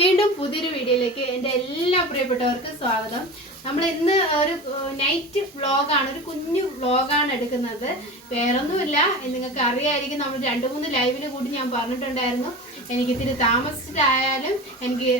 വീണ്ടും പുതിയൊരു വീഡിയോയിലേക്ക് എന്റെ എല്ലാ പ്രിയപ്പെട്ടവർക്കും സ്വാഗതം. നമ്മൾ ഇന്ന് ഒരു നൈറ്റ് വ്ളോഗാണ് ഒരു കുഞ്ഞു വ്ളോഗാണ് എടുക്കുന്നത്. വേറൊന്നുമില്ല. നിങ്ങൾക്ക് അറിയായിരിക്കും നമ്മൾ രണ്ട് മൂന്ന് ലൈവിൽ കൂടി ഞാൻ പറഞ്ഞിട്ടുണ്ടായിരുന്നു. എനിക്ക് ഇത്തിരി താമസിച്ചിട്ടായാലും എനിക്ക്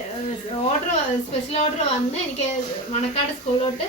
ഓർഡർ സ്പെഷ്യൽ ഓർഡർ വന്ന് എനിക്ക് മണക്കാട് സ്കൂളിലോട്ട്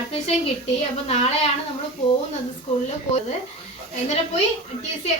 അഡ്മിഷൻ കിട്ടി. അപ്പോൾ നാളെയാണ് നമ്മൾ പോകുന്നത് സ്കൂളിൽ പോയത്. ഇന്നലെ പോയി ടി സി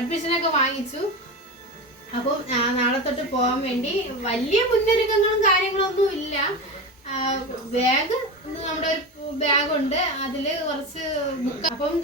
അഡ്മിഷനൊക്കെ വാങ്ങിച്ചു. അപ്പം നാളെ തൊട്ട് പോകാൻ വേണ്ടി വലിയ മുന്നൊരുക്കങ്ങളും കാര്യങ്ങളൊന്നും ഇല്ല. ബാഗ് നമ്മുടെ ഒരു ബാഗുണ്ട് അതിൽ കുറച്ച് ബുക്ക് അപ്പം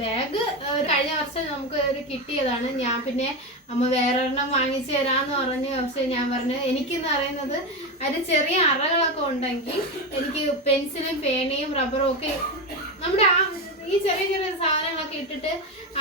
ബാഗ് കഴിഞ്ഞ വർഷം നമുക്ക് ഒരു കിട്ടിയതാണ്. ഞാൻ പിന്നെ അമ്മ വേറെ ഒരെണ്ണം വാങ്ങിച്ചു തരാമെന്ന് പറഞ്ഞു. പക്ഷെ ഞാൻ പറഞ്ഞു എനിക്കെന്ന് പറയുന്നത് അതിൽ ചെറിയ അറകളൊക്കെ ഉണ്ടെങ്കിൽ എനിക്ക് പെൻസിലും പേനയും റബ്ബറും ഒക്കെ നമ്മുടെ ആ ഈ ചെറിയ ചെറിയ സാധനങ്ങളൊക്കെ ഇട്ടിട്ട്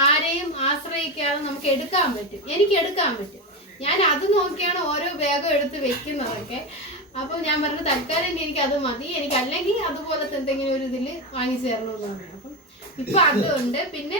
ആരെയും ആശ്രയിക്കാതെ നമുക്ക് എടുക്കാൻ പറ്റും. എനിക്ക് എടുക്കാൻ പറ്റും. ഞാൻ അത് നോക്കിയാണ് ഓരോ ബാഗും എടുത്ത് വെക്കുന്നതൊക്കെ. അപ്പോൾ ഞാൻ പറഞ്ഞു തൽക്കാലം എനിക്ക് അത് മതി. എനിക്ക് അല്ലെങ്കിൽ അതുപോലത്തെ എന്തെങ്കിലും ഒരു ഇതിൽ വാങ്ങിച്ചു തരണമെന്ന് പറഞ്ഞു. അപ്പം ഇപ്പൊ അതുണ്ട്. പിന്നെ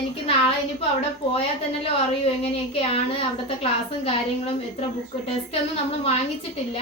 എനിക്ക് നാളെ ഇനിയിപ്പോ അവിടെ പോയാൽ തന്നെല്ലോ അറിയൂ എങ്ങനെയൊക്കെയാണ് അവിടുത്തെ ക്ലാസ്സും കാര്യങ്ങളും എത്ര ബുക്ക് ടെസ്റ്റ് ഒന്നും നമ്മൾ വാങ്ങിച്ചിട്ടില്ല.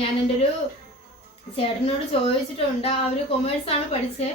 ഞാൻ എന്റെ ഒരു ചേട്ടനോട് ചോദിച്ചിട്ടുണ്ട്. അവർ കൊമേഴ്സ് ആണ് പഠിച്ചത്.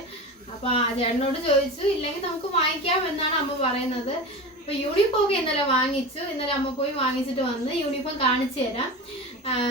അപ്പൊ ആ ചേട്ടനോട് ചോദിച്ചു ഇല്ലെങ്കിൽ നമുക്ക് വാങ്ങിക്കാം എന്നാണ് അമ്മ പറയുന്നത്. അപ്പൊ യൂണിഫോം ഒക്കെ ഇന്നലെ വാങ്ങിച്ചു. ഇന്നലെ അമ്മ പോയി വാങ്ങിച്ചിട്ട് വന്ന് യൂണിഫോം കാണിച്ചു തരാം.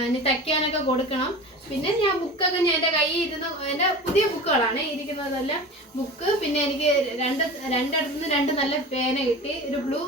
ഇനി തയ്ക്കാനൊക്കെ കൊടുക്കണം. പിന്നെ ഞാൻ ബുക്കൊക്കെ ഞാൻ എന്റെ കയ്യിൽ ഇരുന്ന് എന്റെ പുതിയ ബുക്കുകളാണ് ഇരിക്കുന്നതെല്ലാം. ബുക്ക് പിന്നെ എനിക്ക് രണ്ട് രണ്ടിടത്തു നിന്ന് രണ്ട് നല്ല പേന കിട്ടി. ഒരു ബ്ലൂ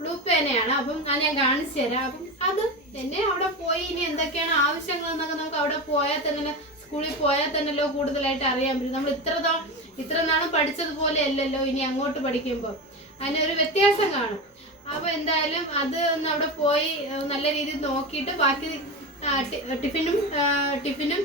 ബ്ലൂ പേനയാണ്. അപ്പം അത് ഞാൻ കാണിച്ചു തരാം. അപ്പം അത് എന്നെ അവിടെ പോയി ഇനി എന്തൊക്കെയാണ് ആവശ്യങ്ങൾ എന്നൊക്കെ നമുക്ക് അവിടെ പോയാൽ തന്നെ സ്കൂളിൽ പോയാൽ തന്നെല്ലോ കൂടുതലായിട്ട് അറിയാൻ പറ്റും. നമ്മൾ ഇത്ര നാൾ ഇത്ര നാളും പഠിച്ചതുപോലെ അല്ലല്ലോ ഇനി അങ്ങോട്ട് പഠിക്കുമ്പോൾ. അതിനൊരു വ്യത്യാസം കാണും. അപ്പോൾ എന്തായാലും അത് ഒന്ന് അവിടെ പോയി നല്ല രീതിയിൽ നോക്കിയിട്ട് ബാക്കി ടിഫിനും ടിഫിനും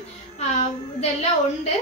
ഇതെല്ലാം ഉണ്ട്.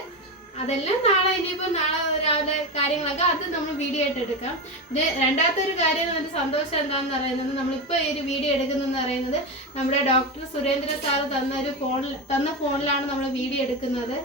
അതെല്ലാം നാളെ ഇനിയിപ്പോൾ നാളെ രാവിലെ കാര്യങ്ങളൊക്കെ അത് നമ്മൾ വീഡിയോ ആയിട്ട് എടുക്കാം. ഇത് രണ്ടാമത്തെ ഒരു കാര്യം നല്ല സന്തോഷം എന്താണെന്ന് പറയുന്നത് നമ്മളിപ്പോൾ ഈ ഒരു വീഡിയോ എടുക്കുന്നതെന്ന് പറയുന്നത് നമ്മുടെ ഡോക്ടർ സുരേന്ദ്ര സാർ തന്ന ഒരു ഫോണിൽ തന്ന ഫോണിലാണ് നമ്മൾ വീഡിയോ എടുക്കുന്നത്.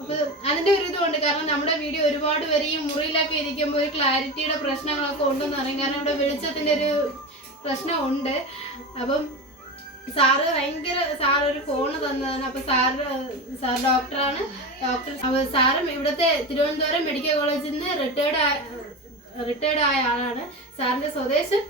അപ്പോൾ അതിന്റെ ഒരു ഇതുകൊണ്ട് കാരണം നമ്മുടെ വീഡിയോ ഒരുപാട് പേര് ഈ മുറിയിലൊക്കെ ഇരിക്കുമ്പോൾ ഒരു ക്ലാരിറ്റിയുടെ പ്രശ്നങ്ങളൊക്കെ ഉണ്ടെന്ന് അറിയാം കാരണം ഇവിടെ വെളിച്ചത്തിന്റെ ഒരു പ്രശ്നമുണ്ട് അപ്പം സാറ് ഭയങ്കര സാർ ഒരു ഫോണ് തന്നതാണ്. അപ്പൊ സാറ് സാർ ഡോക്ടറാണ്. ഡോക്ടർ സാറും ഇവിടുത്തെ തിരുവനന്തപുരം മെഡിക്കൽ കോളേജിൽ നിന്ന് റിട്ടയർഡ് റിട്ടയർഡ് ആയ ആളാണ്. സാറിന്റെ സ്വദേശം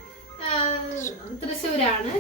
തൃശ്ശൂരാണ്.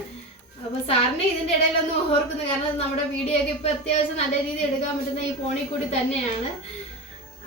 അപ്പൊ സാറിനെ ഇതിന്റെ ഇടയിലൊന്നും ഓർക്കുന്നു. കാരണം നമ്മുടെ വീഡിയോ ഒക്കെ ഇപ്പൊ അത്യാവശ്യം നല്ല രീതിയിൽ എടുക്കാൻ പറ്റുന്ന ഈ ഫോണിൽ കൂടി തന്നെയാണ്.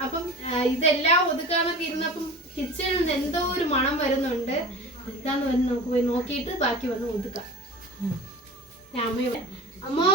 അപ്പം ഇതെല്ലാം ഒതുക്കാന്നൊക്കെ ഇരുന്നപ്പം കിച്ചണിൽ നിന്ന് എന്തോ ഒരു മണം വരുന്നുണ്ട്. എന്താന്ന് വന്ന് നമുക്ക് പോയി നോക്കിയിട്ട് ബാക്കി വന്ന് ഒതുക്കാം. അമ്മോ!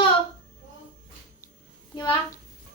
ഇങ്ങ് വാ.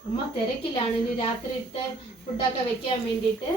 അമ്മ തിരക്കിലാണ്. ഇനി ഇട്ട് ഫുഡൊക്കെ വെക്കാൻ വേണ്ടിയിട്ട്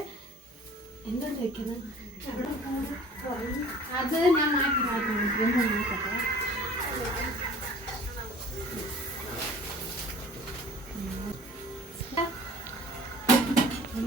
എന്തുകൊണ്ട് വെക്കണം അത് ഞാൻ മാറ്റി മാറ്റി നോക്കട്ടെ.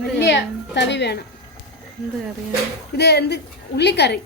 വലിയ തവി വേണം. എന്ത് കറിയാണ് ഇത് എന്ത്? ഉള്ളിക്കറി.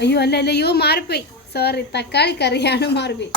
അയ്യോ അല്ല അല്ല അയ്യോ മാറിപ്പോയി. സോറി തക്കാളി കറിയാണ് മാർബി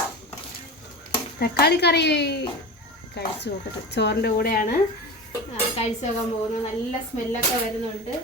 തക്കാളി കറി കഴിച്ചു നോക്കട്ടെ. ചോറിന്റെ കൂടെയാണ്. കഴിച്ചു നോക്കാൻ പോകുന്നത് നല്ല സ്മെല്ലൊക്കെ വരുന്നുണ്ട്.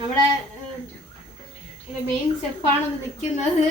നമ്മുടെ മെയിൻ ഷെഫാണ് നിൽക്കുന്നത്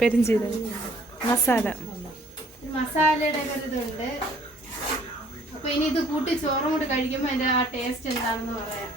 പെരിഞ്ചീരകം. മസാല. മസാലയുടെ ഇതുണ്ട്. അപ്പൊ ഇനി ഇത് കൂട്ടി ചോറും കൂടി കഴിക്കുമ്പോ അതിന്റെ ആ ടേസ്റ്റ് എന്താണെന്ന് പറയാം.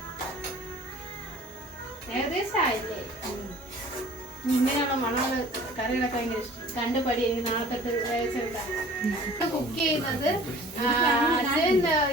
കുക്ക് ചെയ്യുന്നത്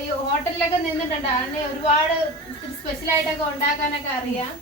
ഈ ഹോട്ടലിലൊക്കെ നിന്നിട്ടുണ്ട്. അതിന് ഒരുപാട് സ്പെഷ്യൽ ആയിട്ടൊക്കെ ഉണ്ടാക്കാനൊക്കെ അറിയാം.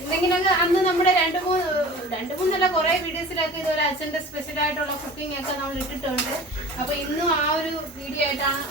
എന്തെങ്കിലൊക്കെ അന്ന് നമ്മുടെ രണ്ട് മൂന്ന് രണ്ട് മൂന്നല്ല കൊറേ വീഡിയോസിലൊക്കെ ഇതുപോലെ സ്പെഷ്യൽ ആയിട്ടുള്ള കുക്കിംഗ് ഒക്കെ നമ്മൾ ഇട്ടിട്ടുണ്ട്. അപ്പൊ ഇന്നും ആ ഒരു വീഡിയോ ആയിട്ടാണ്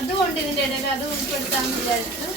അതുകൊണ്ട് ഇതിന്റെ ഇടയിൽ അത് ഉൾപ്പെടുത്താമെന്ന് വിചാരിച്ചു.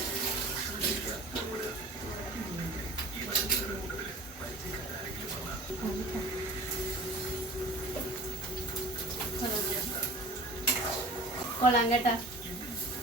കൊള്ളാം കേട്ടാ.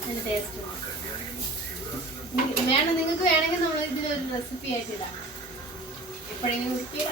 അതിന്റെ ടേസ്റ്റ് വേണം നിങ്ങൾക്ക് വേണമെങ്കിൽ നമ്മൾ ഇതിലൊരു റെസിപ്പി ആയിട്ട് ഇടാം. എപ്പോഴെങ്കിലും കുക്ക്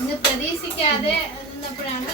ഇന്ന് പ്രതീക്ഷിക്കാതെ നിന്നപ്പോഴാണ്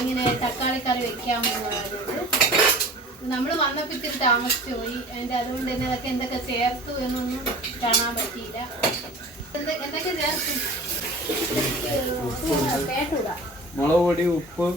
ഇങ്ങനെ തക്കാളി കറി വെക്കാമെന്ന് പറഞ്ഞത് നമ്മൾ വന്നപ്പോൾ ഇത്തിരി താമസിച്ചു പോയി. അതിന്റെ അതുകൊണ്ട് തന്നെ അതൊക്കെ എന്തൊക്കെ ചേർത്തു എന്നൊന്നും കാണാൻ പറ്റിയില്ല. എന്തൊക്കെ ചേർത്തു? മുളക് പൊടി ഉപ്പ്.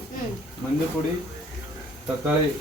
മഞ്ഞൾപ്പൊടി തക്കാളി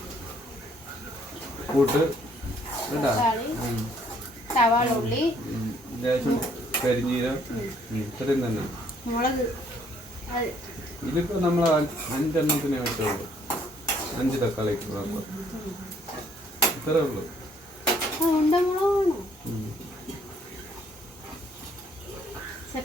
കൂട്ട്. സവാള ഉള്ളി. ലേശം കരിഞ്ഞീരം. ഇത്രയും തന്നെ. മുളക്. ഇതിപ്പോ നമ്മൾ അഞ്ചെണ്ണത്തിന് വെച്ചുള്ളൂ അഞ്ച് തക്കാളി ഇത്രേ ഉള്ളൂ.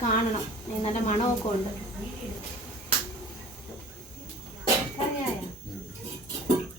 കാണണം. നല്ല മണമൊക്കെ ഉണ്ട്.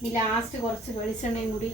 ഇനി ലാസ്റ്റ് കുറച്ച് വെളിച്ചെണ്ണയും കൂടി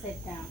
സെറ്റാണ്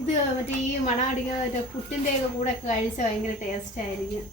ഇത് മറ്റേ ഈ മണാടിക മറ്റേ പുട്ടിന്റെ ഒക്കെ കൂടെ ഒക്കെ കഴിച്ചാൽ ഭയങ്കര ടേസ്റ്റ് ആയിരിക്കും.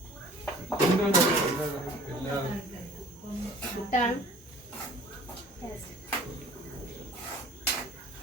പുട്ടാണ്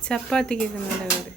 ചപ്പാത്തിക്കൊക്കെ നല്ല കറി.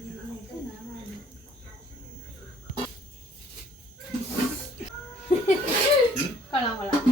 കൊള്ളാം കൊള്ളാം.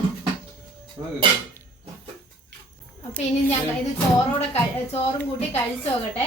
അപ്പൊ ഇനി ഞാൻ ഇത് ചോറോടെ ചോറും കൂട്ടി കഴിച്ചു നോക്കട്ടെ.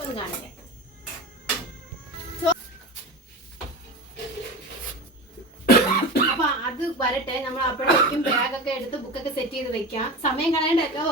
ഒന്ന് കാണിക്കാം. അപ്പൊ അത് വരട്ടെ. നമ്മൾ അപ്പോഴേക്കും ബാഗൊക്കെ എടുത്ത് ബുക്കൊക്കെ സെറ്റ് ചെയ്ത് വെക്കാം. സമയം കളയണ്ടല്ലോ.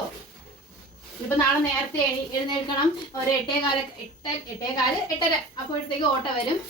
ഇപ്പൊ നാളെ നേരത്തെ എണി എഴുന്നേൽക്കണം. ഒരു എട്ടേകാല എട്ട എട്ടേകാൽ എട്ടര. അപ്പോഴത്തേക്ക് ഓട്ടോ വരും.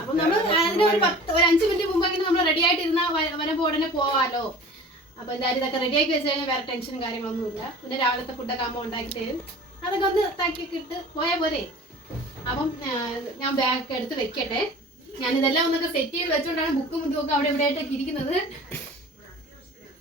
അപ്പൊ നമ്മൾ അതിന് ഒരു പത്ത് ഒരു അഞ്ച് മിനിറ്റ് മുമ്പെങ്കിലും നമ്മൾ റെഡി ആയിട്ടിരുന്ന വരുമ്പോൾ ഉടനെ പോവാലോ. അപ്പൊ എന്തായാലും ഇതൊക്കെ റെഡി ആക്കി വെച്ച് കഴിഞ്ഞാൽ വേറെ ടെൻഷനും കാര്യങ്ങളൊന്നുമില്ല. പിന്നെ രാവിലത്തെ ഫുഡൊക്കെ ആകുമ്പോൾ ഉണ്ടാക്കി തരും. അതൊക്കെ ഒന്ന് താക്കിയൊക്കെ ഇട്ട് പോയാൽ പോരെ. അപ്പം ഞാൻ ബാഗ് എടുത്ത് വെക്കട്ടെ. ഞാൻ ഇതെല്ലാം ഒന്നൊക്കെ സെറ്റ് ചെയ്ത് വെച്ചുകൊണ്ടാണ് ബുക്കും ഒക്കെ അവിടെ ഇവിടെ ആയിട്ടൊക്കെ ഇരിക്കുന്നത്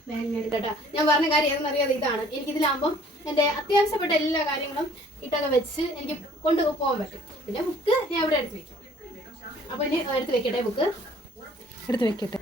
ബാഗ് എടുക്കട്ടാ ഞാൻ പറഞ്ഞ കാര്യം ഏതെന്ന് അറിയാതെ ഇതാണ്. എനിക്ക് ഇതിലാകുമ്പം എന്റെ അത്യാവശ്യപ്പെട്ട എല്ലാ കാര്യങ്ങളും ഇട്ടൊക്കെ വെച്ച് എനിക്ക് കൊണ്ട് പോകാൻ പറ്റും. പിന്നെ ബുക്ക് ഞാൻ ഇവിടെ എടുത്ത് വെക്കും. അപ്പോൾ ഇനി എടുത്ത് വെക്കട്ടെ ബുക്ക് എടുത്ത് വെക്കട്ടെ.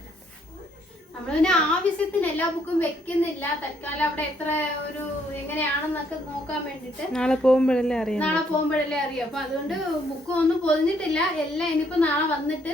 നമ്മൾ പിന്നെ ആവശ്യത്തിന് എല്ലാ ബുക്കും വെക്കുന്നില്ല. തൽക്കാലം അവിടെ എത്ര ഒരു എങ്ങനെയാണെന്നൊക്കെ നോക്കാൻ വേണ്ടിട്ട് നാളെ പോകുമ്പോഴല്ലേ അറിയാം നാളെ പോകുമ്പോഴല്ലേ അറിയാം. അപ്പൊ അതുകൊണ്ട് ബുക്ക് ഒന്നും പൊതിഞ്ഞിട്ടില്ല. എല്ലാം ഇനിയിപ്പോ നാളെ വന്നിട്ട്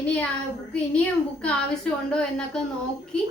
ഇനി ബുക്ക് ഇനിയും ബുക്ക് ആവശ്യമുണ്ടോ എന്നൊക്കെ നോക്കി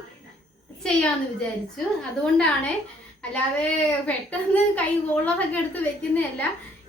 ചെയ്യാന്ന് വിചാരിച്ചു. അതുകൊണ്ടാണ് അല്ലാതെ പെട്ടെന്ന് കൈ ഉള്ളതൊക്കെ എടുത്ത് വെക്കുന്നതല്ല.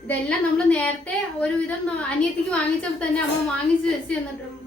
ഇതെല്ലാം നമ്മൾ നേരത്തെ ഒരുവിധം അനിയത്തിക്ക് വാങ്ങിച്ചപ്പോൾ തന്നെ അമ്മ വാങ്ങിച്ച് വെച്ച്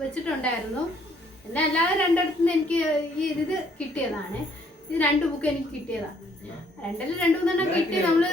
വെച്ചിട്ടുണ്ടായിരുന്നു. പിന്നെ അല്ലാതെ രണ്ടിടത്തുനിന്ന് എനിക്ക് ഈ ഇത് കിട്ടിയതാണ്. ഇത് രണ്ട് ബുക്ക് എനിക്ക് കിട്ടിയതാണ്. രണ്ടല്ല രണ്ടു മൂന്നെണ്ണം കിട്ടി. നമ്മൾ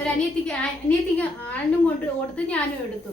ഒരു അനിയത്തിക്ക് അനിയത്തിക്ക് ആണും കൊണ്ട് കൊടുത്ത് ഞാനും എടുത്തു.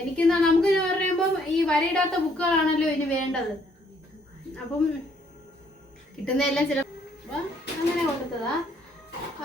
എനിക്ക് നമുക്ക് പറയുമ്പോൾ പറയുമ്പം ഈ വരയിടാത്ത ബുക്കുകളാണല്ലോ ഇനി വേണ്ടത്. അപ്പം കിട്ടുന്നതെല്ലാം ചില അങ്ങനെ കൊടുത്തതാ.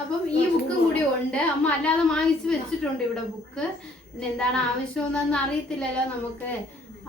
അപ്പം ഈ ബുക്കും കൂടി ഉണ്ട്. അമ്മ അല്ലാതെ വാങ്ങിച്ച് വെച്ചിട്ടുണ്ട് ഇവിടെ ബുക്ക്. പിന്നെ എന്താണ് ആവശ്യമെന്നൊന്നും അറിയത്തില്ലല്ലോ നമുക്ക്.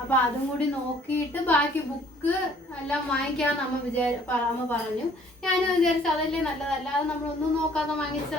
അപ്പൊ അതും കൂടി നോക്കിയിട്ട് ബാക്കി ബുക്ക് എല്ലാം വാങ്ങിക്കാൻ അമ്മ വിചാരി അമ്മ പറഞ്ഞു. ഞാനും വിചാരിച്ചു അതല്ലേ നല്ലത് അല്ലാതെ നമ്മളൊന്നും നോക്കാതെ വാങ്ങിച്ച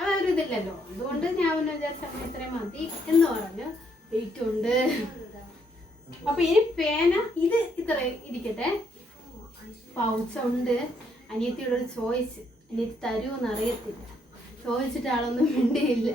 ആ ഒരു ഇതില്ലല്ലോ. അതുകൊണ്ട് ഞാൻ പിന്നെ വിചാരിച്ചു അമ്മ ഇത്രയും മതി എന്ന് പറഞ്ഞു. വെയിറ്റ് ഉണ്ട്. അപ്പൊ ഇനി പേന ഇത് ഇത്ര ഇരിക്കട്ടെ. പൗച്ചുണ്ട് ഉണ്ട്. അനിയത്തിയോട് ഒരു ചോയ്സ്. അനിയത്തി തരുമെന്ന് അറിയത്തില്ല. ചോദിച്ചിട്ട് ആളൊന്നും മിണ്ടിയില്ല.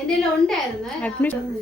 എന്റെ കയ്യിൽ ഉണ്ടായിരുന്നു.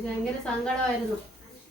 ഭയങ്കര സങ്കടമായിരുന്നു.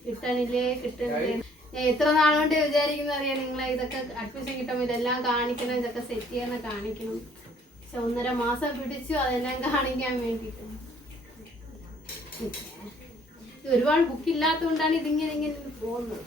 കിട്ടണില്ലേ കിട്ടണില്ലേ ഞാൻ എത്ര നാളുകൊണ്ട് വിചാരിക്കുന്ന അറിയാം നിങ്ങളെ ഇതൊക്കെ അഡ്മിഷൻ കിട്ടുമ്പോൾ ഇതെല്ലാം കാണിക്കണം ഇതൊക്കെ സെറ്റ് ചെയ്യണം കാണിക്കണം. പക്ഷെ ഒന്നര മാസം പിടിച്ചു അതെല്ലാം കാണിക്കാൻ വേണ്ടിയിട്ട്. ഒരുപാട് ബുക്ക് ഇല്ലാത്തതുകൊണ്ടാണ് ഇതിങ്ങനെ ഇങ്ങനെ പോകുന്നത്.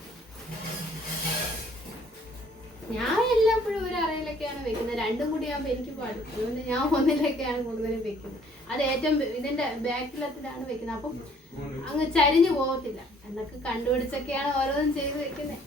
ഞാൻ എല്ലാപ്പോഴും ഒരു അറയിലൊക്കെയാണ് വെക്കുന്നത്. രണ്ടും കൂടി ആകുമ്പോൾ എനിക്ക് പാടും. അതുകൊണ്ട് ഞാൻ ഒന്നിലൊക്കെയാണ് കൂടുതലും വെക്കുന്നത്. അത് ഏറ്റവും ഇതിന്റെ ബാക്കിലത്തിലാണ് വെക്കുന്നത്. അപ്പം അങ്ങ് ചരിഞ്ഞു പോകത്തില്ല. എന്നൊക്കെ കണ്ടുപിടിച്ചൊക്കെയാണ് ഓരോന്നും ചെയ്ത് വെക്കുന്നത്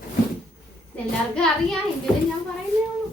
എല്ലാവർക്കും അറിയാം. എങ്കിലും ഞാൻ പറയുന്നേ ഉള്ളൂ.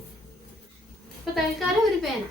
ഇപ്പൊ തൽക്കാലം ഒരു പേന.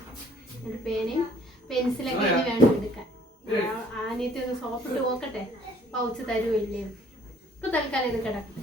ഒരു പേനയും പെൻസിലൊക്കെ ഇനി വേണം എടുക്കാൻ. ആനയത്തെ ഒന്ന് സോപ്പിട്ട് നോക്കട്ടെ? പൗച്ച് തരുമില്ലേ ഇപ്പൊ തൽക്കാലം ഇത് കിടക്കട്ടെ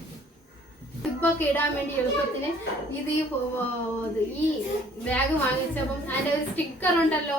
ഇപ്പൊക്കെ ഇടാൻ വേണ്ടി എളുപ്പത്തിന് ഇത് ഈ ബാഗ് വാങ്ങിച്ചപ്പം അതിന്റെ ഒരു സ്റ്റിക്കർ ഉണ്ടല്ലോ.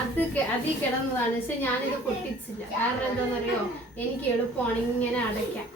അത് അതിൽ കിടന്നതാണ്. പക്ഷെ ഞാനിത് പൊട്ടിച്ചില്ല. കാരണം എന്താണെന്നറിയോ? എനിക്ക് എളുപ്പമാണ് ഇങ്ങനെ അടയ്ക്കാം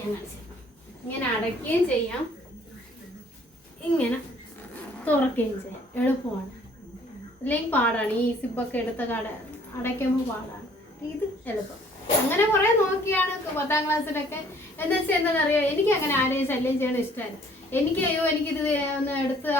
ഞങ്ങൾ ഇങ്ങനെ അടയ്ക്കുകയും ചെയ്യാം. ഇങ്ങനെ തുറക്കുകയും ചെയ്യാം. എളുപ്പമാണ്. അല്ലെങ്കിൽ പാടാണ്. ഈ സിബൊക്കെ എടുത്ത കട അടയ്ക്കുമ്പോൾ പാടാണ്. ഇത് എളുപ്പം. അങ്ങനെ കുറെ നോക്കിയാണ് പത്താം ക്ലാസ്സിലൊക്കെ. എന്താ വെച്ചാൽ എന്താണെന്നറിയോ എനിക്ക് അങ്ങനെ ആരെയും ശല്യം ചെയ്യണ ഇഷ്ടമല്ല. എനിക്ക് അയ്യോ എനിക്കിത് ഒന്ന് എടുത്ത്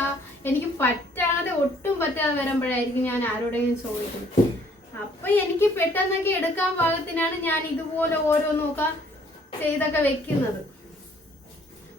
എനിക്ക് പറ്റാതെ ഒട്ടും പറ്റാതെ വരുമ്പോഴായിരിക്കും ഞാൻ ആരോടെങ്കിലും ചോദിക്കുന്നത്. അപ്പൊ എനിക്ക് പെട്ടെന്നൊക്കെ എടുക്കാൻ പാകത്തിനാണ് ഞാൻ ഇതുപോലെ ഓരോന്നൊക്കെ ചെയ്തൊക്കെ വെക്കുന്നത്.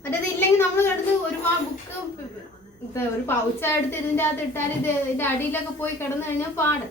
മറ്റേത് ഇല്ലെങ്കിൽ നമ്മൾ കിടന്ന് ഒരുപാട് ബുക്ക് ഒരു പൗച്ച എടുത്ത് ഇതിന്റെ അകത്ത് ഇട്ടാൽ ഇത് ഇതിന്റെ അടിയിലൊക്കെ പോയി കിടന്നു കഴിഞ്ഞാൽ പാട്.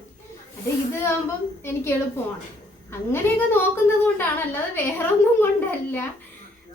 അത് ഇത് ആകുമ്പം എനിക്ക് എളുപ്പമാണ്. അങ്ങനെയൊക്കെ നോക്കുന്നത് കൊണ്ടാണ് അല്ലാതെ വേറെ ഒന്നും കൊണ്ടല്ല.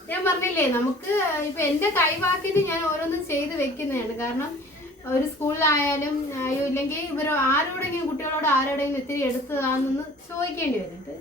ഞാൻ പറഞ്ഞില്ലേ നമുക്ക് ഇപ്പൊ എന്റെ കൈവാക്കിന് ഞാൻ ഓരോന്നും ചെയ്ത് വെക്കുന്നതാണ്. കാരണം ഒരു സ്കൂളിലായാലും ഇല്ലെങ്കിൽ ഇവർ ആരോടെങ്കിലും കുട്ടികളോട് ആരോടെങ്കിലും ഇത്തിരി എടുത്തതാണെന്ന് ചോദിക്കേണ്ടി വരുന്നുണ്ട്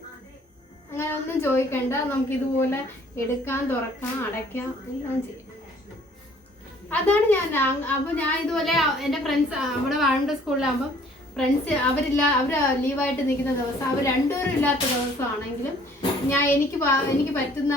അങ്ങനെ ഒന്നും ചോദിക്കണ്ട. നമുക്ക് ഇതുപോലെ എടുക്കാം തുറക്കാം അടയ്ക്കാം എല്ലാം ചെയ്യാം. അതാണ് ഞാൻ അപ്പോൾ അപ്പൊ ഞാൻ ഇതുപോലെ എന്റെ ഫ്രണ്ട്സ് അവിടെ വാഴണ്ട സ്കൂളിലാകുമ്പോൾ ഫ്രണ്ട്സ് അവരില്ല അവർ ലീവായിട്ട് നിൽക്കുന്ന ദിവസം അവർ രണ്ടുപേരും ഇല്ലാത്ത ദിവസമാണെങ്കിലും ഞാൻ എനിക്ക് എനിക്ക് പറ്റുന്ന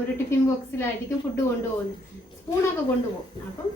ഒരു ടിഫിൻ ബോക്സിലായിരിക്കും ഫുഡ് കൊണ്ടുപോകുന്നത്. സ്പൂണൊക്കെ കൊണ്ടുപോകും. അപ്പം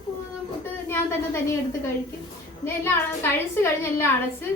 ഫുഡ് ഞാൻ തന്നെ തന്നെ എടുത്ത് കഴിക്കും. പിന്നെ എല്ലാം കഴിച്ച് കഴിഞ്ഞ് എല്ലാം അടച്ച്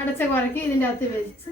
അടച്ച കുറയ്ക്ക് ഇതിന്റെ അകത്ത് വെച്ച്.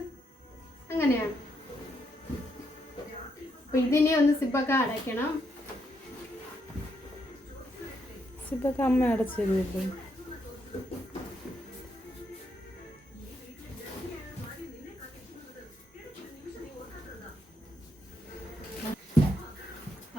അങ്ങനെയാണ്. അപ്പം ഇതിനെ ഒന്ന് സിപ്പൊക്കെ അടയ്ക്കണം. സിപ്പൊക്കെ അമ്മ അടച്ചിരുന്നില്ലേ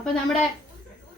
അപ്പൊ നമ്മുടെ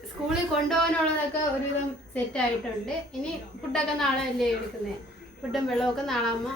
സ്കൂളിൽ കൊണ്ടുപോകാനുള്ളതൊക്കെ ഒരുവിധം സെറ്റ് ആയിട്ടുണ്ട്. ഇനി ഫുഡൊക്കെ നാളെ അല്ലേ എടുക്കുന്നത് ഫുഡും വെള്ളമൊക്കെ നാളെ അമ്മ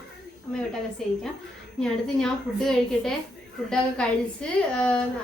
അമ്മയോട്ടൊക്കെ ചെയ്യിക്കാം ഇനി അടുത്ത് ഞാൻ ഫുഡ് കഴിക്കട്ടെ. ഫുഡൊക്കെ കഴിച്ച്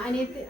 അനിയത്തി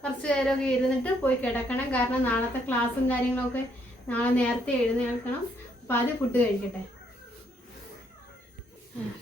കുറച്ച് നേരമൊക്കെ ഇരുന്നിട്ട് പോയി കിടക്കണം. കാരണം നാളത്തെ ക്ലാസ്സും കാര്യങ്ങളൊക്കെ നാളെ നേരത്തെ എഴുന്നേൽക്കണം. അപ്പം അത് ഫുഡ് കഴിക്കട്ടെ.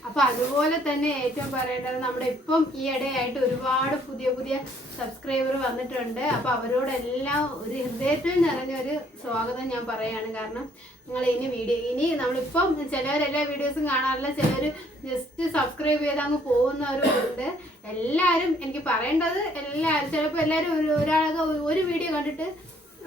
അപ്പൊ അതുപോലെ തന്നെ ഏറ്റവും പറയേണ്ടത് നമ്മുടെ ഇപ്പം ഈ ഇടയായിട്ട് ഒരുപാട് പുതിയ പുതിയ സബ്സ്ക്രൈബർ വന്നിട്ടുണ്ട്. അപ്പൊ അവരോടെല്ലാം ഒരു ഹൃദയത്തിൽ നിറഞ്ഞ ഒരു സ്വാഗതം ഞാൻ പറയാണ്. കാരണം നിങ്ങൾ ഇനി വീഡിയോ ഇനി നമ്മളിപ്പം ചിലവരെല്ലാ വീഡിയോസും കാണാറില്ല. ചിലർ ജസ്റ്റ് സബ്സ്ക്രൈബ് ചെയ്ത് അങ്ങ് പോകുന്നവരും ഉണ്ട് എല്ലാവരും എനിക്ക് പറയേണ്ടത് എല്ലാവരും ചിലപ്പോൾ എല്ലാവരും ഒരു ഒരാളൊക്കെ ഒരു- വീഡിയോ കണ്ടിട്ട്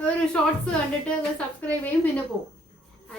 ഒരു ഷോർട്സ് കണ്ടിട്ട് സബ്സ്ക്രൈബ് ചെയ്യും പിന്നെ പോകും.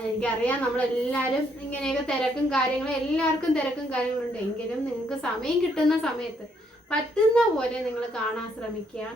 എനിക്കറിയാം നമ്മളെല്ലാവരും ഇങ്ങനെയൊക്കെ തിരക്കും കാര്യങ്ങളും എല്ലാവർക്കും തിരക്കും കാര്യങ്ങളും ഉണ്ട് എങ്കിലും നിങ്ങൾക്ക് സമയം കിട്ടുന്ന സമയത്ത് പറ്റുന്ന പോലെ നിങ്ങൾ കാണാൻ ശ്രമിക്കുക.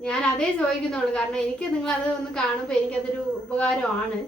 ഞാൻ അതേ ചോദിക്കുന്നുള്ളൂ. കാരണം എനിക്ക് നിങ്ങളത് ഒന്ന് കാണുമ്പോൾ എനിക്കതൊരു ഉപകാരമാണ്.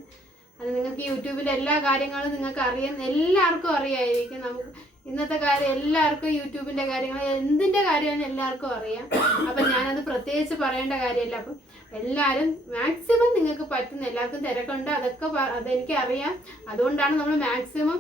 അത് നിങ്ങൾക്ക് യൂട്യൂബിൽ എല്ലാ കാര്യങ്ങളും നിങ്ങൾക്ക് അറിയാം എല്ലാവർക്കും അറിയായിരിക്കും. നമുക്ക് ഇന്നത്തെ കാര്യം എല്ലാവർക്കും യൂട്യൂബിന്റെ കാര്യങ്ങൾ എന്തിന്റെ കാര്യമാണ് എല്ലാവർക്കും അറിയാം. അപ്പം ഞാനത് പ്രത്യേകിച്ച് പറയേണ്ട കാര്യമില്ല. അപ്പം എല്ലാവരും മാക്സിമം നിങ്ങൾക്ക് പറ്റുന്ന എല്ലാവർക്കും തിരക്കുണ്ട് അതൊക്കെ അതെനിക്ക് അറിയാം. അതുകൊണ്ടാണ് നമ്മൾ മാക്സിമം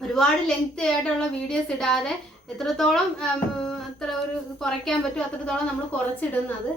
ഒരുപാട് ലെങ്ത് ആയിട്ടുള്ള വീഡിയോസ് ഇടാതെ എത്രത്തോളം അത്ര ഒരു കുറയ്ക്കാൻ പറ്റും അത്രത്തോളം നമ്മൾ കുറച്ചിടുന്നത്.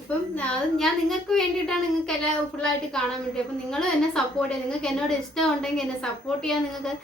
അപ്പം അത് ഞാൻ നിങ്ങൾക്ക് വേണ്ടിയിട്ടാണ് നിങ്ങൾക്ക് എല്ലാം ഫുള്ളായിട്ട് കാണാൻ വേണ്ടി. അപ്പം നിങ്ങൾ എന്നെ സപ്പോർട്ട് ചെയ്യുക നിങ്ങൾക്ക് എന്നോട് ഇഷ്ടമുണ്ടെങ്കിൽ എന്നെ സപ്പോർട്ട് ചെയ്യാൻ നിങ്ങൾക്ക്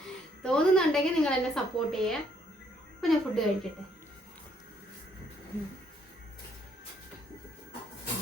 തോന്നുന്നുണ്ടെങ്കിൽ നിങ്ങൾ എന്നെ സപ്പോർട്ട് ചെയ്യേ. അപ്പൊ ഞാൻ ഫുഡ് കഴിക്കട്ടെ.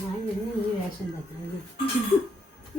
ഞാൻ ഇന്ന് ഈ വേഷം തന്നെ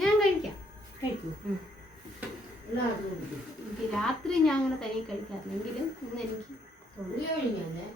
ഞാൻ കഴിക്കാം. കഴിക്കൂ. എനിക്ക് രാത്രി ഞാൻ അങ്ങനെ തനിയെ കഴിക്കാറില്ലെങ്കിലും ഇന്ന് എനിക്ക് കഴിഞ്ഞു കഴിഞ്ഞാലേ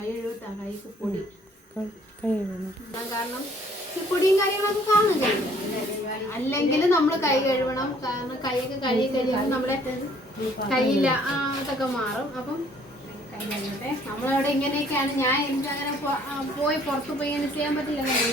കൈ എഴുതാ കൈക്ക് പൊടി. ക- കൈ വീണു ഇടാൻ കാരണം പൊടിയും കാര്യങ്ങളൊക്കെ കാണുന്നില്ല? അല്ലെങ്കിൽ നമ്മൾ കൈ കഴുകണം. കാരണം കൈയൊക്കെ കഴുകി കഴിയുമ്പോൾ നമ്മുടെ കയ്യില്ല അതൊക്കെ മാറും. അപ്പം നമ്മളവിടെ ഇങ്ങനെയൊക്കെയാണ്. ഞാൻ എനിക്ക് അങ്ങനെ പോയി പുറത്ത് പോയി ഇങ്ങനെ ചെയ്യാൻ പറ്റില്ല നമ്മൾ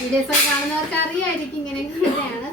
വീഡിയോസ് ഒക്കെ കാണുന്നവർക്ക് അറിയായിരിക്കും ഇങ്ങനെ ഇങ്ങനെയാണ്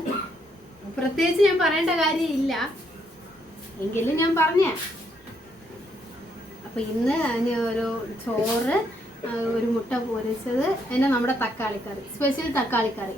പ്രത്യേകിച്ച് ഞാൻ പറയേണ്ട കാര്യമില്ല. എങ്കിലും ഞാൻ പറഞ്ഞ അപ്പൊ ഇന്ന് ഒരു ചോറ് ഒരു മുട്ട പൊരിച്ചത് പിന്നെ നമ്മുടെ തക്കാളിക്കറി സ്പെഷ്യൽ തക്കാളിക്കറി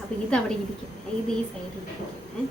അപ്പൊ ഇത് അവിടെ ഇരിക്കും. ഇത് ഈ സൈഡിൽ ഇരിക്കും.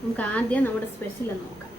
നമുക്ക് ആദ്യം നമ്മുടെ സ്പെഷ്യൽ നോക്കാം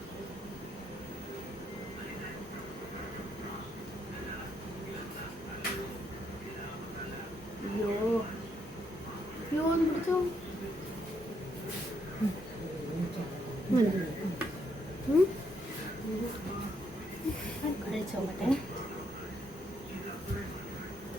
അയ്യോ അയ്യോ ഒന്ന് പിടിച്ചോ ഉം. കഴിച്ചോട്ടെ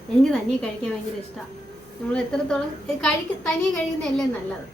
എനിക്ക് തനിയെ കഴിക്കാൻ ഭയങ്കര ഇഷ്ടമാണ് നമ്മൾ എത്രത്തോളം കഴിക്ക തനിയെ കഴിക്കുന്നതല്ലേ നല്ലത്.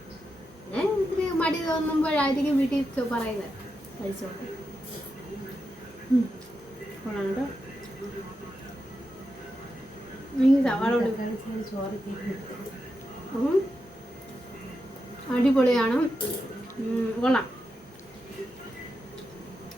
ഞാൻ ഇത്തിരി മടി തോന്നുമ്പോഴായിരിക്കും വീട്ടിൽ പറയുന്നത് കഴിച്ചോട്ടെ. ഉം. കൊള്ളാം കേട്ടോ എനിക്ക് സവാള കൊണ്ട് ചോറ് അടിപൊളിയാണ്. കൊള്ളാം.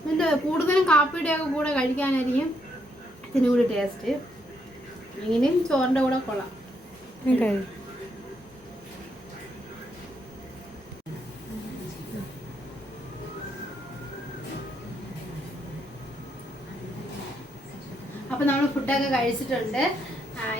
ഇതിന്റെ കൂടുതലും കാപ്പിയുടെ ഒക്കെ കൂടെ കഴിക്കാനായിരിക്കും ഇതിനും കൂടി ടേസ്റ്റ് എങ്ങനെയും ചോറിന്റെ കൂടെ കൊള്ളാം. അപ്പൊ നമ്മൾ ഫുഡൊക്കെ കഴിച്ചിട്ടുണ്ട്.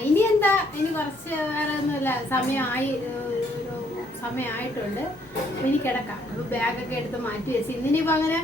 ഇനി എന്താ? ഇനി കുറച്ച് വേറെ ഒന്നുമില്ല. സമയമായി ഒരു സമയമായിട്ടുണ്ട്. അപ്പൊ ഇനി കിടക്കാം. അപ്പോൾ ബാഗൊക്കെ എടുത്ത് മാറ്റി വെച്ച്. ഇന്നിനിപ്പോൾ അങ്ങനെ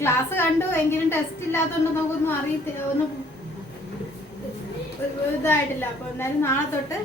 ക്ലാസ് കണ്ടു. എങ്കിലും ടെസ്റ്റ് ഇല്ലാത്തതുകൊണ്ട് നമുക്കൊന്നും അറിയത്തില്ല ഒന്നും ഇതായിട്ടില്ല. അപ്പോൾ എന്തായാലും നാളെ തൊട്ട്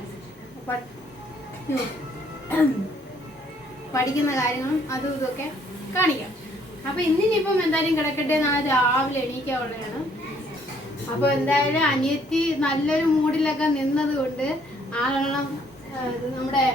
പഠിക്കുന്ന കാര്യങ്ങളും അതും ഇതൊക്കെ കാണിക്കാം. അപ്പോൾ ഇന്നിനിപ്പം എന്തായാലും കിടക്കട്ടെ. നാളെ രാവിലെ എണീക്കാവുള്ളതാണ് അപ്പോൾ എന്തായാലും അനിയത്തി നല്ലൊരു മൂഡിലൊക്കെ നിന്നത് കൊണ്ട് ആളെണ്ണം നമ്മുടെ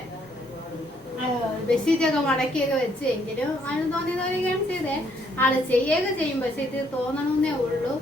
ബെഡ്ഷീറ്റൊക്കെ മടക്കിയൊക്കെ വെച്ച് എങ്കിലും അതിന് തോന്നിയതൊക്കെയാണ് ചെയ്തേ. ആൾ ചെയ്യുകയൊക്കെ ചെയ്യും. പക്ഷെ തോന്നണമെന്നേ ഉള്ളൂ.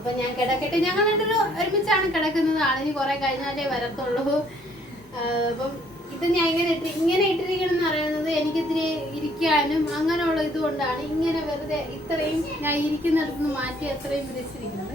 അപ്പൊ ഞാൻ കിടക്കട്ടെ. ഞങ്ങൾ രണ്ടൊരു ഒരുമിച്ചാണ് കിടക്കുന്നത് ആണെങ്കിൽ കുറെ കഴിഞ്ഞാലേ വരത്തുള്ളൂ. അപ്പം ഇത് ഞാൻ ഇങ്ങനെ ഇങ്ങനെ ഇട്ടിരിക്കണം എന്ന് പറയുന്നത് എനിക്കിത്തിരി ഇരിക്കാനും അങ്ങനെയുള്ള ഇതുകൊണ്ടാണ് ഇങ്ങനെ വെറുതെ ഇത്രയും ഞാൻ ഇരിക്കുന്നിടത്ത് നിന്ന് മാറ്റി അത്രയും വിരിച്ചിരിക്കുന്നത്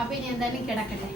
അപ്പൊ ഇനി എന്തായാലും കിടക്കട്ടെ.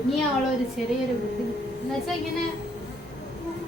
ഇനിയുള്ള ഒരു ചെറിയൊരു ബുദ്ധി എന്ന് വെച്ചാൽ ഇങ്ങനെ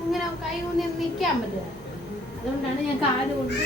ഇങ്ങനെ കൈ കൊണ്ട് നിൽക്കാൻ പറ്റില്ല. അതുകൊണ്ടാണ് ഞാൻ കാൽ കൊണ്ട്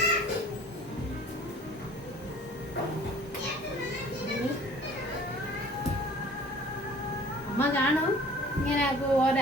കാണും. ഇങ്ങനെ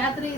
രാത്രി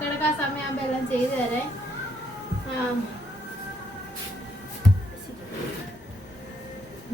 കിടക്കാൻ സമയമാകുമ്പോൾ എല്ലാം ചെയ്തു തരേ.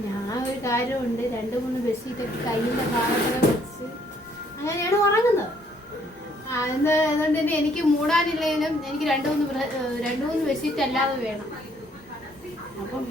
ഞാൻ ഒരു കാര്യമുണ്ട്. രണ്ട് മൂന്ന് ബെഡ്ഷീറ്റൊക്കെ കയ്യിന്റെ ഭാഗത്തൊക്കെ വെച്ച് അങ്ങനെയാണ് ഉറങ്ങുന്നത്. എന്ത് അതുകൊണ്ട് തന്നെ എനിക്ക് മൂടാനില്ലെങ്കിലും എനിക്ക് രണ്ട് മൂന്ന് രണ്ട് മൂന്ന് ബെഡ്ഷീറ്റ് അല്ലാതെ വേണം. അപ്പം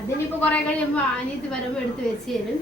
അതിനിപ്പോൾ കുറേ കഴിയുമ്പോൾ അനിയത്ത് വരുമ്പോൾ എടുത്ത് വെച്ച് തരും.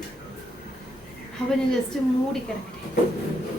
അപ്പം ഞാൻ ജസ്റ്റ് മൂടി കിടക്കട്ടെ.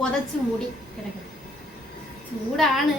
പുതച്ച് മൂടി കിടക്കട്ടെ ചൂടാണ്.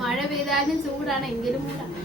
മഴ പെയ്താലും ചൂടാണ് എങ്കിലും മൂടാണ്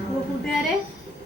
അപ്പോൾ കൂട്ടുകാരെ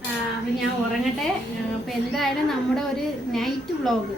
ആ, അപ്പോൾ ഞാൻ ഉറങ്ങട്ടെ അപ്പോൾ എന്തായാലും നമ്മുടെ ഒരു നൈറ്റ് വ്ളോഗ്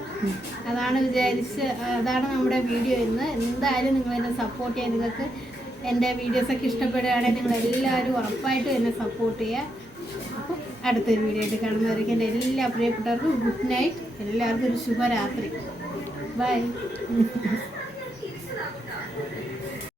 അതാണ് വിചാരിച്ച് അതാണ് നമ്മുടെ വീഡിയോ ഇന്ന്. എന്തായാലും നിങ്ങൾ എന്നെ സപ്പോർട്ട് ചെയ്യാൻ നിങ്ങൾക്ക് എന്റെ വീഡിയോസൊക്കെ ഇഷ്ടപ്പെടുകയാണെങ്കിൽ നിങ്ങൾ എല്ലാവരും ഉറപ്പായിട്ടും എന്നെ സപ്പോർട്ട് ചെയ്യുക അപ്പോൾ അടുത്തൊരു വീഡിയോ ആയിട്ട് കാണുന്നവരേക്കും എന്റെ എല്ലാ പ്രിയപ്പെട്ടവർക്കും ഗുഡ് നൈറ്റ് എല്ലാവർക്കും ഒരു ശുഭരാത്രി. ബൈ